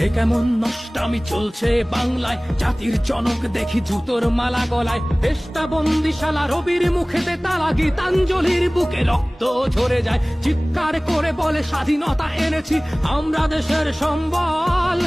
এ কেমন নষ্টামি চলছে বাংলায়? জাতির জনক দেখি জুতোর মালা গলায়। দেশটা বন্দিশালা রবির মুখেতে তালা গীতাঞ্জলির বুকে রক্ত ঝরে যায়। চিৎকার করে বলে, স্বাধীনতা এনেছি আমরা দেশের সম্বল।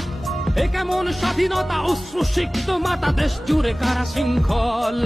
এ কেমন স্বাধীনতা অশ্রুসিক্ত মাতা দেশ জুড়ে কারা শৃঙ্খল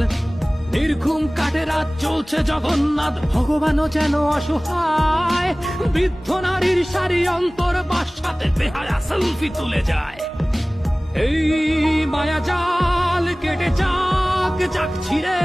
নির্ঘুম কাটে রাত, চলছে জগন্নাথ। ভগবানও যেন অসহায়, বৃদ্ধ নারীর সারি অন্তর বাসাতে বেহায়া সেলফি তুলে যায়। এই মায়া জাল কেটে যাক যাক ছিড়ে,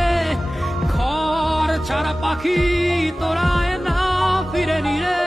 ঘর ছাড়া পাখি তোরায় না ফিরে নিরে।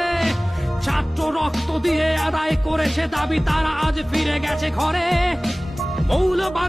ছাত্র রক্ত দিয়ে আদায় করেছে দাবি, তারা আজ ফিরে গেছে ঘরে।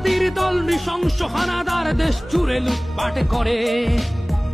মৌলবাদীর দল নৃশংস হানাদার দেশ জুড়ে লুটপাট করে।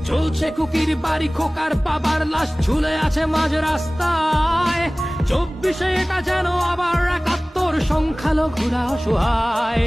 চলছে কুকির বাড়ি, খোকার বাবার লাশ ঝুলে আছে মাঝ রাস্তায়। চব্বিশে এটা যেন আবার একাত্তর, সংখ্যালঘুরা অসহায়।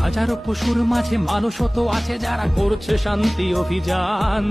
হাজারো পশুর মাঝে মানুষও তো আছে যারা করছে শান্তি অভিযান।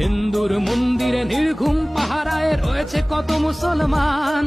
হিন্দুর মন্দিরে নির্ঘুম পাহারায় রয়েছে কত মুসলমান।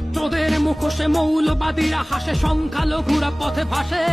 ছাত্রদের মুখোশে মৌলবাদীরা হাসে, সংখ্যালঘুরা পথে ভাসে।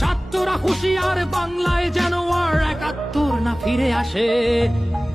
ছাত্ররা হুঁশিয়ার বাংলায় যেন আর একাত্তর না ফিরে আসে।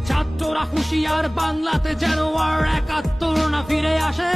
ছাত্ররা হুঁশিয়ার বাংলাতে যেন আর একাত্তর না ফিরে আসে।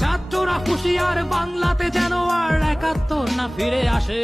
ছাত্ররা হুঁশিয়ার বাংলাতে যেন আর একাত্তর না ফিরে আসে।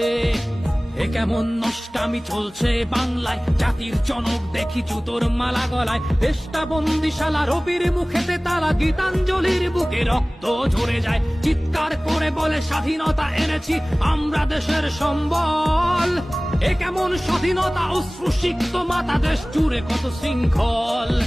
কেমন নষ্টামি চলছে বাংলায়? জাতির জনক দেখি মালা গলায়। দেশটা বন্দিশালা, রবির মুখেতে গীতাঞ্জলির বুকে রক্ত ঝরে যায়। চিৎকার করে বলে, স্বাধীনতা এনেছি, আমরা দেশের সম্বল। এ কেমন স্বাধীনতা, অশ্রুসিক্ত মাতা দেশ জুড়ে কত শৃঙ্খল।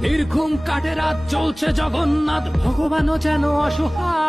নির্ঘুম কাটে রাত, চলছে জগন্নাথ, ভগবানও যেন অসহায়।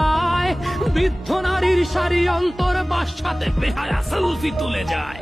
বৃদ্ধ নারীর সারি অন্তর বাসাতে বেহায়া সেলফি তুলে যায়।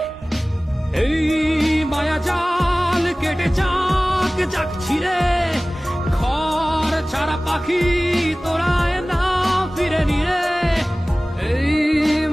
এই মায়া জাল কেটে যাক যাক ছিড়ে। ঘর ছাড়া পাখি তোরায় না ফিরে নিয়ে। এই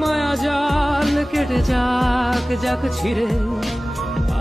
মায়া জাল কেটে যাক যাক ছিঁড়ে।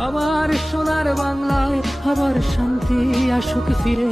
আবার সোনার বাংলায় আবার শান্তি, আসুক ফিরে।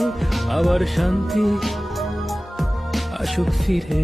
আবার শান্তি, আসুক ফিরে।